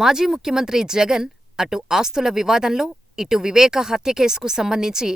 మాజీ ముఖ్యమంత్రి జగన్ అటు ఆస్తుల వివాదంలో, ఇటు వివేక హత్య కేసుకు సంబంధించి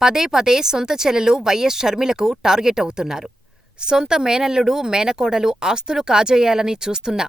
పదే పదే సొంత చెల్లెలు వైఎస్ షర్మిలకు టార్గెట్ అవుతున్నారు. సొంత మేనల్లుడు, మేనకోడలు ఆస్తులు కాజేయాలని చూస్తున్న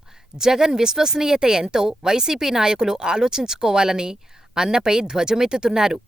జగన్ విశ్వసనీయత ఎంతో వైసీపీ నాయకులు ఆలోచించుకోవాలని అన్నపై ధ్వజమెత్తుతున్నారు.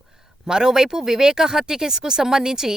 మరోవైపు వివేక హత్య కేసుకు సంబంధించి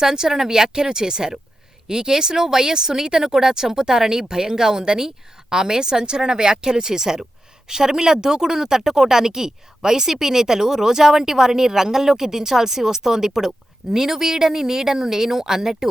సంచలన వ్యాఖ్యలు చేశారు. ఈ కేసులో వైఎస్ సునీతను కూడా చంపుతారని భయంగా ఉందని ఆమె సంచలన వ్యాఖ్యలు చేశారు. షర్మిల దూకుడును తట్టుకోటానికి వైసీపీ నేతలు రోజా వంటి వారిని రంగంలోకి దించాల్సి వస్తోందిప్పుడు. నిను వీడని నీడను నేను అన్నట్టు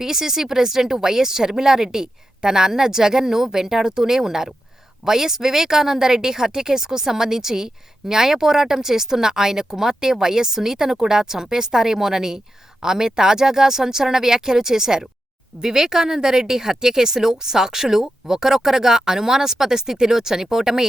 పీసీసీ ప్రెసిడెంట్ వైఎస్ షర్మిలారెడ్డి తన అన్న జగన్ను వెంటాడుతూనే ఉన్నారు. వైఎస్ వివేకానందరెడ్డి హత్య కేసుకు సంబంధించి న్యాయపోరాటం చేస్తున్న ఆయన కుమార్తె వైఎస్ సునీతను కూడా చంపేస్తారేమోనని ఆమె తాజాగా సంచలన వ్యాఖ్యలు చేశారు. వివేకానందరెడ్డి హత్య కేసులో సాక్షులు ఒకరొకరుగా అనుమానాస్పద స్థితిలో చనిపోవటమే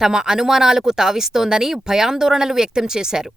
తమ అనుమానాలకు తావిస్తోందని భయాందోళనలు వ్యక్తం చేశారు.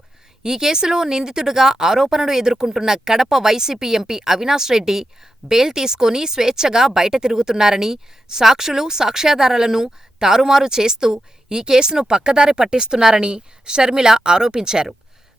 ఈ కేసులో నిందితుడిగా ఆరోపణలు ఎదుర్కొంటున్న Kadapa YCP MP Avinash Reddy bail తీసుకుని స్వేచ్ఛగా బయట తిరుగుతున్నారని, సాక్షులు, సాక్ష్యాధారాలను తారుమారు చేస్తూ ఈ కేసును పక్కదారి పట్టిస్తున్నారని షర్మిల ఆరోపించారు.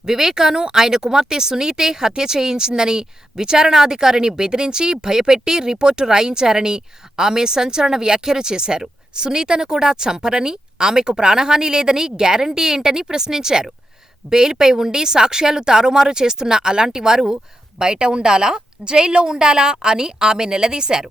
వివేకాను ఆయన కుమార్తె సునీతే హత్య చేయించిందని విచారణాధికారిని బెదిరించి, భయపెట్టి రిపోర్టు రాయించారని ఆమె సంచలన వ్యాఖ్యలు చేశారు. సునీతను కూడా చంపరని, ఆమెకు ప్రాణహాని లేదని గ్యారంటీ ఏంటని ప్రశ్నించారు. బెయిల్పై ఉండి సాక్ష్యాలు తారుమారు చేస్తున్న అలాంటివారు బయట ఉండాలా, జైల్లో ఉండాలా అని ఆమె నిలదీశారు.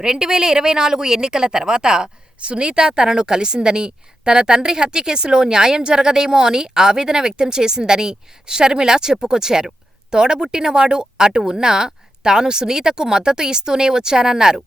రెండువేల ఇరవై నాలుగు ఎన్నికల తర్వాత సునీత తనను కలిసిందని, తన తండ్రి హత్య కేసులో న్యాయం జరగదేమో అని ఆవేదన వ్యక్తం చేసిందని షర్మిల చెప్పుకొచ్చారు. తోడబుట్టినవాడు అటు ఉన్నా తాను సునీతకు మద్దతు ఇస్తూనే వచ్చానన్నారు.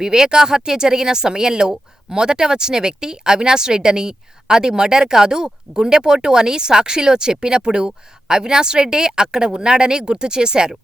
వివేకా హత్య జరిగిన సమయంలో మొదట వచ్చిన వ్యక్తి అవినాష్ రెడ్డని, అది మర్డర్ కాదు గుండెపోటు అని సాక్షిలో చెప్పినప్పుడు అవినాష్ రెడ్డే అక్కడ ఉన్నాడని గుర్తుచేశారు.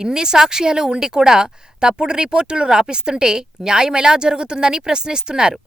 ఇన్ని సాక్ష్యాలు ఉండి కూడా తప్పుడు రిపోర్టులు రాపిస్తుంటే న్యాయమెలా జరుగుతుందని ప్రశ్నిస్తున్నారు.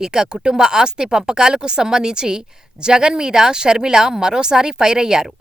ఇక కుటుంబ ఆస్తి పంపకాలకు సంబంధించి జగన్ మీద షర్మిల మరోసారి ఫైరయ్యారు.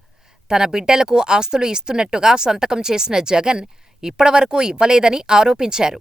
తన బిడ్డలకు ఆస్తులు ఇస్తున్నట్టుగా సంతకం చేసిన జగన్ ఇప్పటివరకు ఇవ్వలేదని ఆరోపించారు.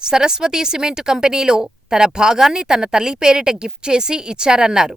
సరస్వతి సిమెంటు కంపెనీలో తన భాగాన్ని తన తల్లి పేరిట గిఫ్ట్ చేసి ఇచ్చారన్నారు.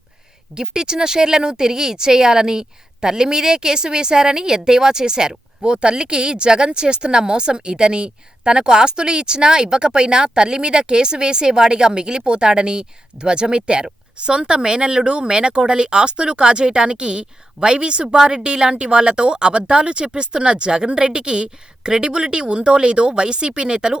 గిఫ్ట్ ఇచ్చిన షేర్లను తిరిగి ఇచ్చేయాలని, తల్లిమీదే కేసు వేశారని ఎద్దేవా చేశారు. ఓ తల్లికి జగన్ చేస్తున్న మోసం ఇదని, తనకు ఆస్తులు ఇచ్చినా ఇవ్వకపోయినా తల్లిమీద కేసు వేసేవాడిగా మిగిలిపోతాడని ధ్వజమెత్తారు. సొంత మేనల్లుడు, మేనకోడలి ఆస్తులు కాజేయటానికి వైవి సుబ్బారెడ్డి లాంటి వాళ్ళతో అబద్ధాలు చెప్పిస్తున్న జగన్ రెడ్డికి క్రెడిబిలిటీ ఉందో లేదో వైసీపీ నేతలు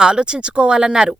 ఆలోచించుకోవాలన్నారు.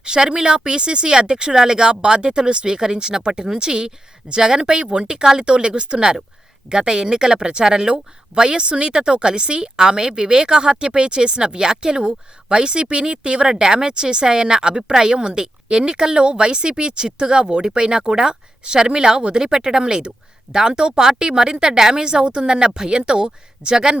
షర్మిల పీసీసీ అధ్యక్షురాలిగా బాధ్యతలు స్వీకరించినప్పటి నుంచి జగన్పై ఒంటికాలితో లెగుస్తున్నారు. గత ఎన్నికల ప్రచారంలో వైఎస్ సునీతతో కలిసి ఆమె వివేకహత్యపై చేసిన వ్యాఖ్యలు వైసీపీని తీవ్ర డ్యామేజ్ చేశాయన్న అభిప్రాయం ఉంది. ఎన్నికల్లో వైసీపీ చిత్తుగా ఓడిపోయినా కూడా షర్మిల వదిలిపెట్టడం లేదు. దాంతో పార్టీ మరింత డ్యామేజ్ అవుతుందన్న భయంతో జగన్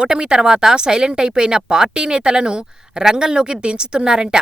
ఓటమి తర్వాత సైలెంట్ అయిపోయిన పార్టీ నేతలను రంగంలోకి దించుతున్నారంట.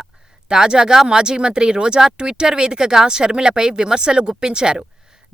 తాజాగా మాజీ మంత్రి రోజా ట్విట్టర్ వేదికగా షర్మిలపై విమర్శలు గుప్పించారు.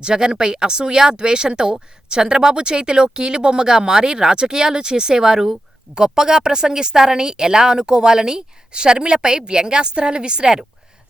జగన్పై అసూయ, ద్వేషంతో చంద్రబాబు చేతిలో కీలుబొమ్మగా మారి రాజకీయాలు చేసేవారు గొప్పగా ప్రసంగిస్తారని ఎలా అనుకోవాలని షర్మిలపై వ్యంగ్యాస్త్రాలు విసిరారు.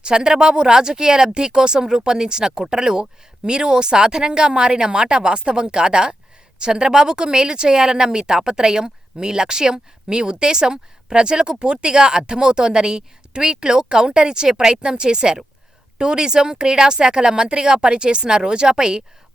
చంద్రబాబు రాజకీయ లబ్ధి కోసం రూపొందించిన కుట్రలో మీరు ఓ సాధనంగా మారిన మాట వాస్తవం కాదా? చంద్రబాబుకు మేలు చేయాలన్న మీ తాపత్రయం, మీ లక్ష్యం, మీ ఉద్దేశం ప్రజలకు పూర్తిగా అర్థమవుతోందని ట్వీట్లో కౌంటరిచ్చే ప్రయత్నం చేశారు. టూరిజం, క్రీడాశాఖల మంత్రిగా పనిచేసిన రోజాపై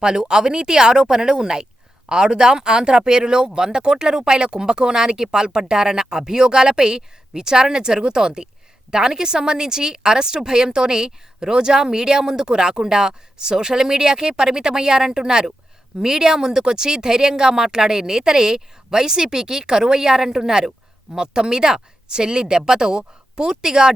పలు అవినీతి ఆరోపణలు ఉన్నాయి. ఆడుదాం ఆంధ్ర పేరులో వంద కోట్ల రూపాయల కుంభకోణానికి పాల్పడ్డారన్న అభియోగాలపై విచారణ జరుగుతోంది. దానికి సంబంధించి అరెస్టు భయంతోనే రోజా మీడియా ముందుకు రాకుండా సోషల్ మీడియాకే పరిమితమయ్యారంటున్నారు. మీడియా ముందుకొచ్చి ధైర్యంగా మాట్లాడే నేతలే వైసీపీకి కరువయ్యారంటున్నారు. మొత్తం మీద చెల్లి దెబ్బతో పూర్తిగా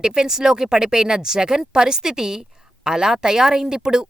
డిఫెన్స్లోకి పడిపోయిన జగన్ పరిస్థితి అలా తయారైందిప్పుడు.